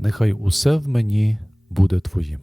нехай усе в мені буде Твоїм.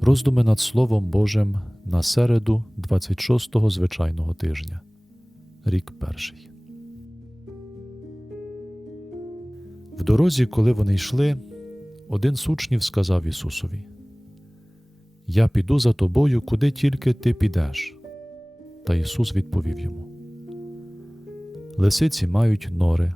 Роздуми над Словом Божим на середу 26-го звичайного тижня. Рік перший. В дорозі, коли вони йшли, один з учнів сказав Ісусові: Я піду за тобою, куди тільки ти підеш. Та Ісус відповів йому: Лисиці мають нори,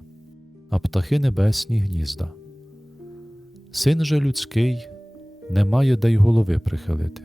а птахи небесні гнізда. Син же людський не має де й голови прихилити.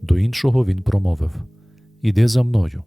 До іншого він промовив Іди за мною.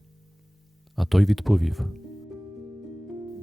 А той відповів: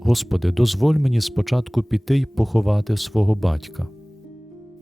Господи, дозволь мені спочатку піти й поховати свого батька.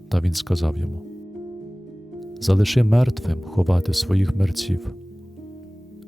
Та він сказав йому: Залиши мертвим ховати своїх мерців,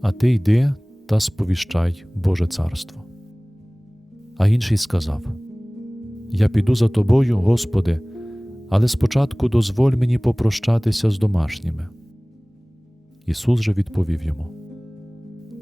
а ти йди та сповіщай Боже царство. А інший сказав: Я піду за тобою, Господи, але спочатку дозволь мені попрощатися з домашніми. Ісус же відповів йому: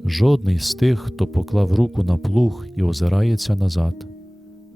Жодний з тих, хто поклав руку на плуг і озирається назад,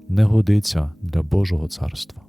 не годиться для Божого царства.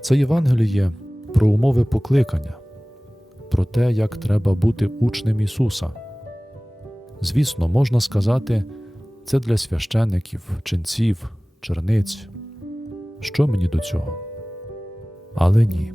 Це Євангеліє про умови покликання, про те, як треба бути учнем Ісуса. Звісно, можна сказати, це для священиків, ченців, черниць. Що мені до цього? Але ні.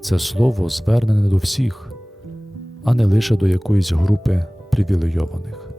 Це слово звернене до всіх, а не лише до якоїсь групи привілейованих.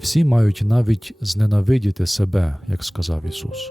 Всі мають навіть зненавидіти себе, як сказав Ісус.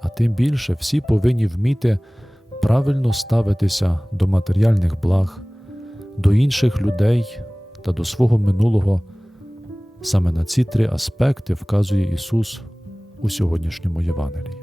А тим більше всі повинні вміти правильно ставитися до матеріальних благ, до інших людей та до свого минулого. Саме на ці три аспекти вказує Ісус у сьогоднішньому Євангелії.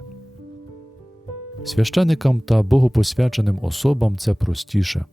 Священикам та богопосвяченим особам це простіше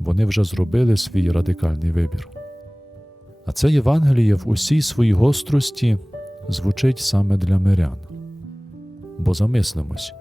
вони вже зробили свій радикальний вибір. А це Євангеліє в усій своїй гострості звучить саме для мирян. Бо замислимось,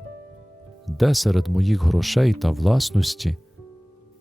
де серед моїх грошей та власності,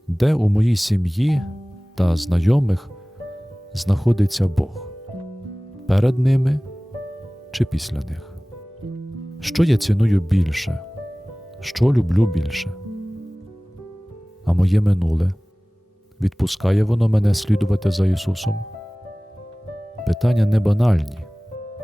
де у моїй сім'ї та знайомих знаходиться Бог перед ними чи після них? Що я ціную більше? Що люблю більше? А моє минуле відпускає воно мене слідувати за Ісусом? Питання не банальні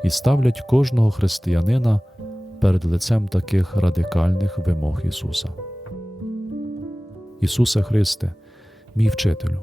і ставлять кожного християнина перед лицем таких радикальних вимог Ісуса. Ісусе Христе, мій вчителю,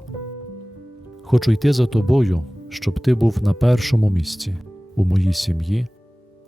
хочу йти за Тобою, щоб Ти був на першому місці у моїй сім'ї,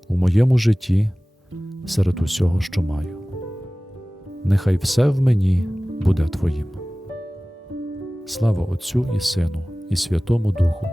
у моєму житті, серед усього, що маю. Нехай все в мені буде Твоїм. Слава Отцю і Сину, і Святому Духу,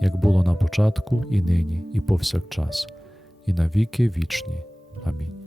як було на початку, і нині, і повсякчас, і на віки вічні. Амінь.